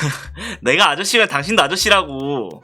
내가 아저씨면 당신도 아저씨라고.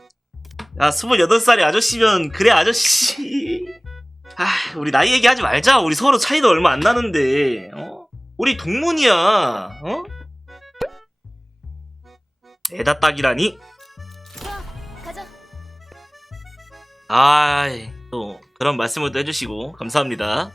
야, 28살이 아저씨면, 그래, 아저씨. 아, 우리 나이 얘기하지 말자. 우리 서로 차이도 얼마 안 나는데, 어? 우리 동문이야, 어? 에다 딱이라니? 아이, 또, 그런 말씀을 또 해주시고, 감사합니다.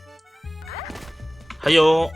하요.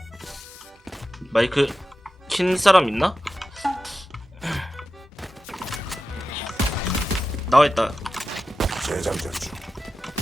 마이크, 킨 사람 있나? 나와있다.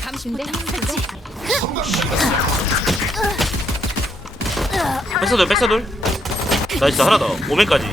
감신대 설치. 백사돌, 백사돌. 나이스, 하나 더. 오men까지.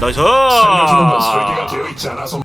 나이스! 설계가 되어 있지 않아서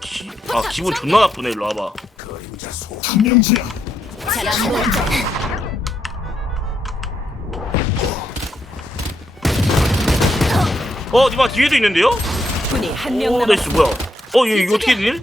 기- 아, 기분 존나 나쁘네, 일로 와봐. 투명지야 잘안 보인다. 어, 니마 뒤에도 있는데요? 군이 한 명 오, 남았. 나이스, 뭐야. 어, 얘, 이거 어떻게 되니?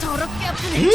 더럽게 아프네.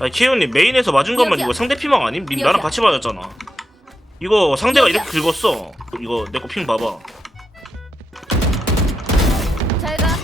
아니 케이온님 메인에서 맞은 것만. 이거 상대 피망 아님? 님. 나랑 같이 맞았잖아 이거 상대가. 이렇게 긁었어 이거 내 거 핑 봐봐 잘 가.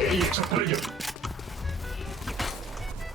A의 적 발견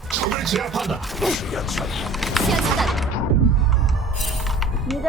적을 제압한다 시야 차단.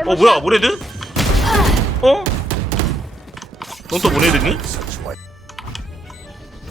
어 뭐야 모레드? 어? 넌 또 모레드니?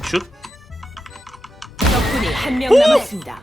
슛? 적군이 한명 남았습니다.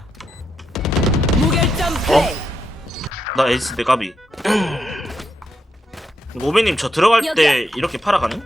무결점 플레이. 나 에이스 내 까비 오메님 저 들어갈 때. 이렇게 팔아가는?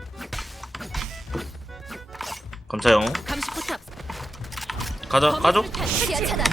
감시 포탑. 가자 가죠 시야 차단.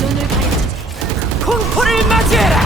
눈을 가려주지. 공포를 맞이해라.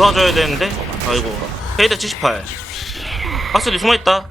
들어와줘야 되는데 아이고 페이드 78 박스리 숨어있다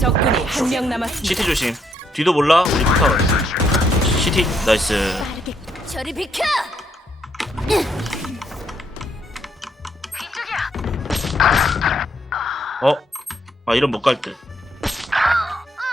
적군이 한 명 남았습니다. CT 조심 뒤도 몰라 우리 붙어 CT 나이스 빠르게. 저리 비켜. 어? 아 이런 못 갈 듯.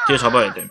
뒤에 잡아야 돼.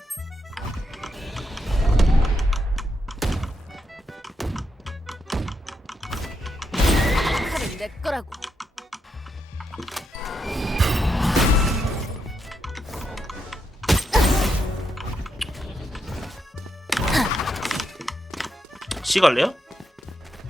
C 갈래요?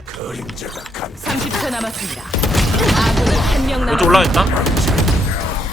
30초 남았습니다. 아군이 한명 왼쪽 남았습니다. 올라가있다.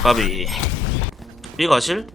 가비. B 가실?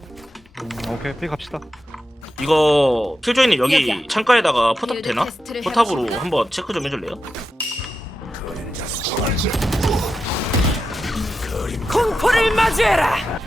오케이 삐 갑시다 이거 킬조이님 여기 여기야. 창가에다가 포탑 되나? 포탑으로? 한번 체크 좀 해줄래요? 제압 공포를 맞이해라.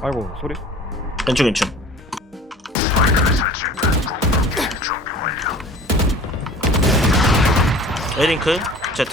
아이고 소리 왼쪽 왼쪽. 에링크 Z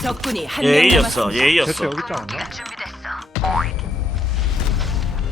적군이 한얘명 남았습니다. 제트 A였어 여기 있지 않았나?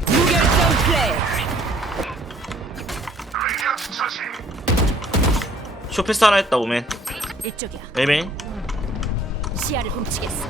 무결점 플레이. 쇼패스 하나 했다 오멘 이쪽이야. 에메인 시야를 훔치겠어.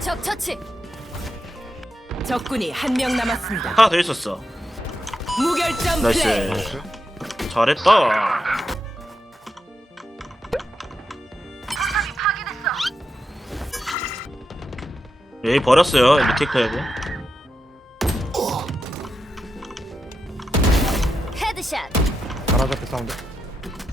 적 처치. 적군이 한 명 남았습니다. 하나 더 있었어 무결점 플레이. 나이스 잘했다 여기 버렸어요 리테이크하고 헤드샷. 가라지 앞에 사운드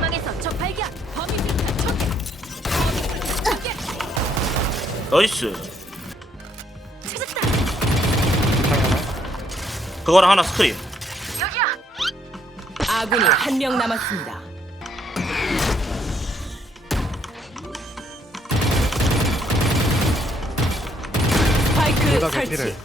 망에서 적 발견. 범위 비탄 척개. 척개. 나이스 찾았다. 그거랑 하나 스크린 아군이 한 명 남았습니다. 스파이크 바닥에 설치. 피를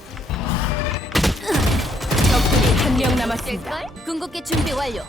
적군이 한 명 남았습니다. 걸? 궁극기 준비 완료.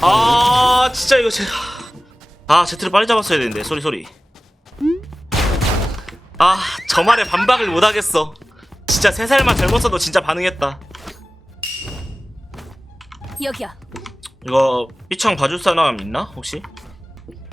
아 진짜 이거 제... 아 제트를 빨리 잡았어야 되는데 소리 소리 아 저 말에 반박을 못하겠어 진짜 세 살만 젊었어도 진짜 반응했다 여기야. 이거 B창 봐줄 사람 있나 혹시?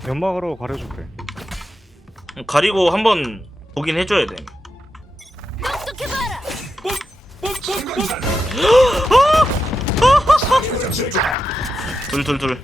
연막으로 가려줄게. 가리고 한번 보긴 해줘야 돼. 똑똑해봐라. 둘둘 둘.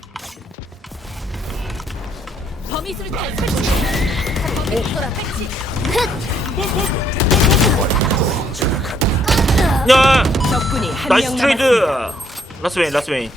범위 수류탄 설치. 돌아. 야 적군이 한 나이스 명 트레이드. 남았습니다. 라스 웨인 라스 웨인.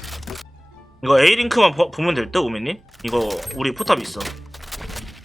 이거 A 링크만 보, 보면 될 듯 오면님? 이거 우리 포탑 있어.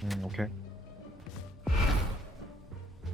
음, 오케이.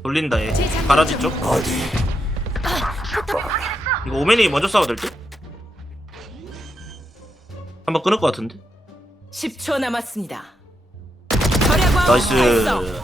돌린다 얘. 가라지 쪽. 이거 오맨이 먼저 싸워도 될 듯? 한번 끊을 것 같은데. 10초 남았습니다. 절약왕 나이스.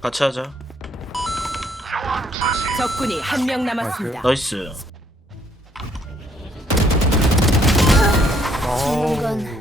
같이 하자. 적군이 한 명 남았습니다. 나이스.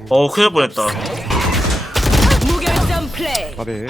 건어 큰일 날 뻔했다. 무결점 플레이. 가비.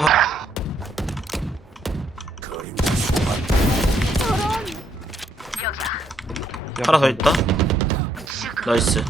하나 더 있다. 나이스.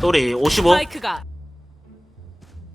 또리 55. 스파이크가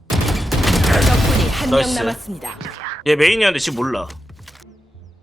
적군이 한 명 나이스. 남았습니다. 얘 메인이었는데 지금 몰라.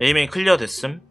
A 메인 클리어 됐음.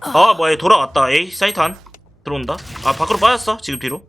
아 뭐야 얘 돌아왔다. A 사이트 안 들어온다. 아 밖으로 빠졌어 지금 뒤로.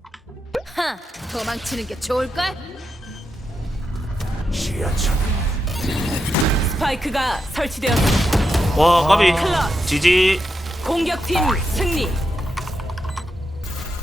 하. 도망치는 게 좋을걸? 지하철 스파이크가 설치되었습니다. 와 까비. 클러치. 지지. 공격팀 승리.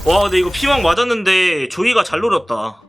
와 근데 이거 피망 맞았는데 조이가 잘 노렸다.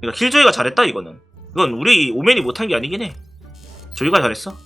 그러니까 킬조이가 잘했다 이거는. 이건 우리 오맨이 못한 게 아니긴 해. 조이가 잘했어.